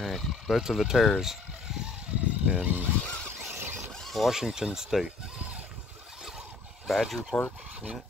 Alright, both of the Vaterras in Washington State. Badger Park, yeah.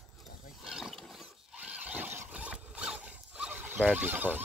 Badger Park.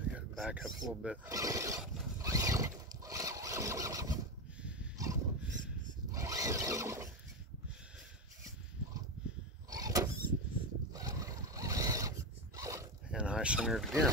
I gotta back up a little bit. And I centered again.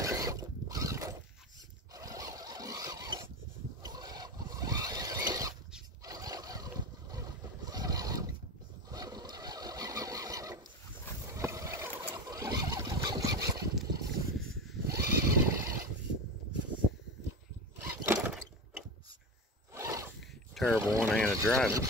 Terrible one-handed driving.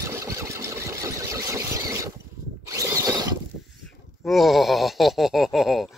Oh,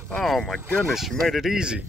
oh my goodness, you made it easy.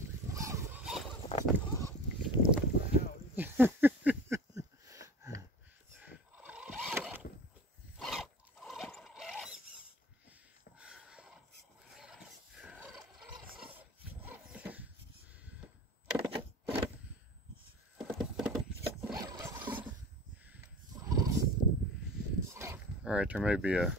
All right, there may be a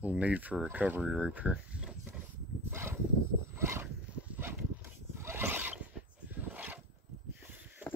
little need for recovery rope here.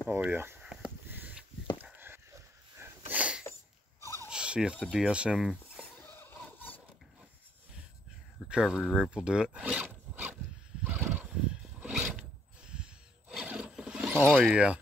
Oh yeah. See if the DSM recovery rope will do it. Oh yeah.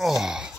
Oh.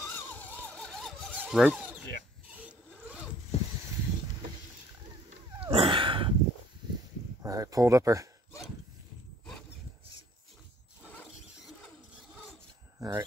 Rope? Yeah. All right, pulled up her. All right.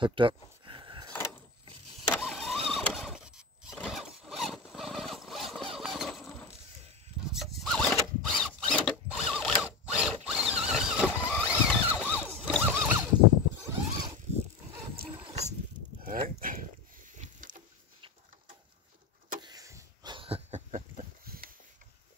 Hooked up.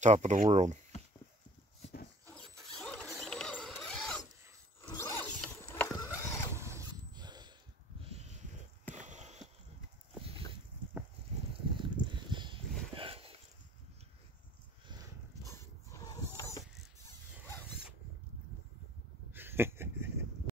Top of the world.